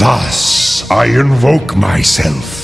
Thus I invoke myself.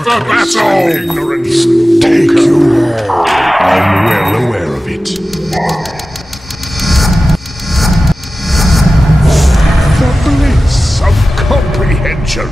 For battle! Ignorance, take you all. I'm well aware of it. The bliss of comprehension.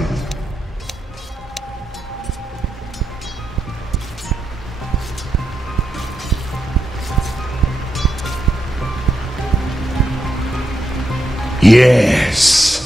Yes.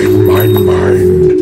My mind.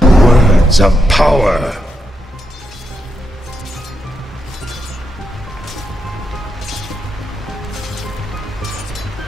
Words of power.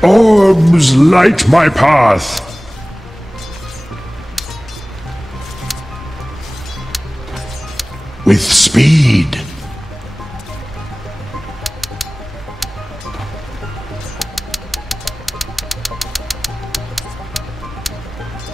Orbs light my path. With speed.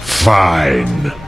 Fine.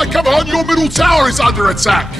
Why, come on, your middle tower is under attack!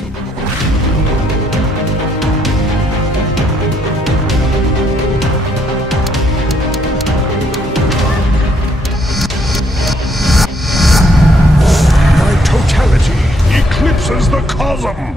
My totality eclipses the cosm.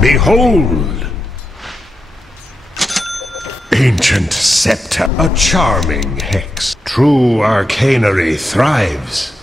Behold! Ancient scepter, a charming hex. True arcanery thrives.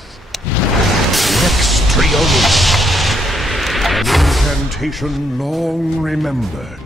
An incantation long remembered.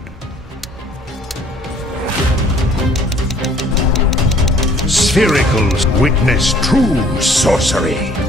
Sphericals witness true sorcery.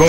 Go.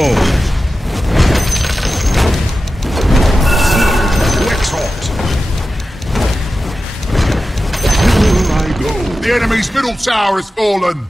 The enemy's middle tower has fallen!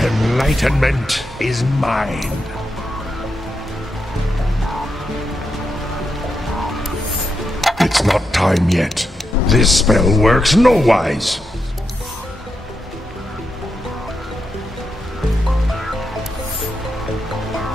Enlightenment is mine. Not time yet. This spell works no wise.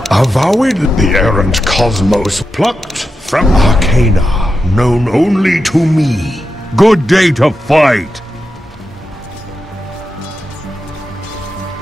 Avowed the errant cosmos plucked from Arcana known only to me. Good day to fight.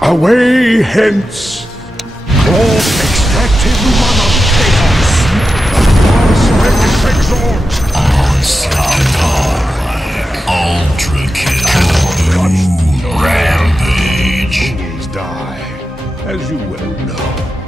Away hence! Claw extracted one of chaos! Cosmic exalt! Ultra. Rampage. Die, as you well know.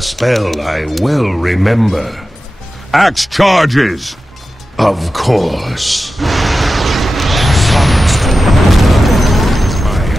A spell I well remember. Axe charges. Of course. My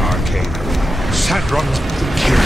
arcane. Sadrot the King.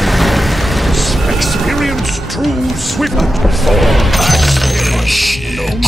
Experience true swift form.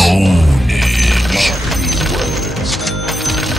Ownage.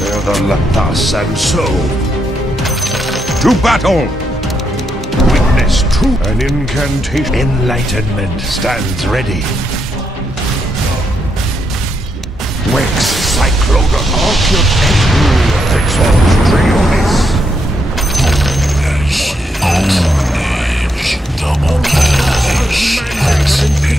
They're the Lathas and so. To battle. True. An incantation. Enlightenment stands ready. Wex Cyclodon. Occupation. Exalt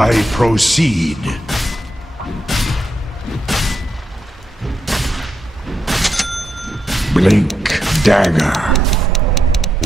I proceed. Blink dagger.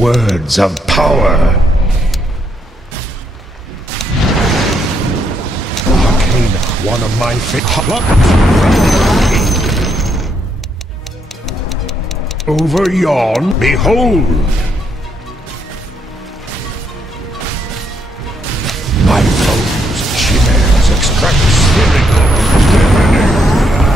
Words of power. Arcana, one of my favorite. Over yon, behold!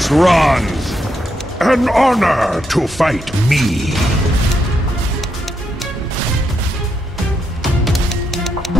Axe runs. An honor to fight me.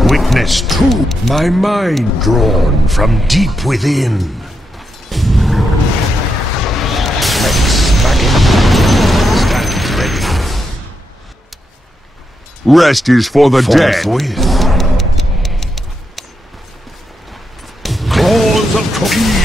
Witness true, my mind drawn from deep within. Lex Machina stands ready. Rest is for the dead. Forthwith. Claws of Koki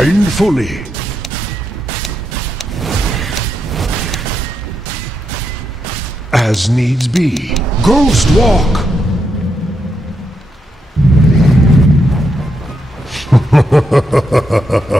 Mindfully. As needs be. Ghost walk.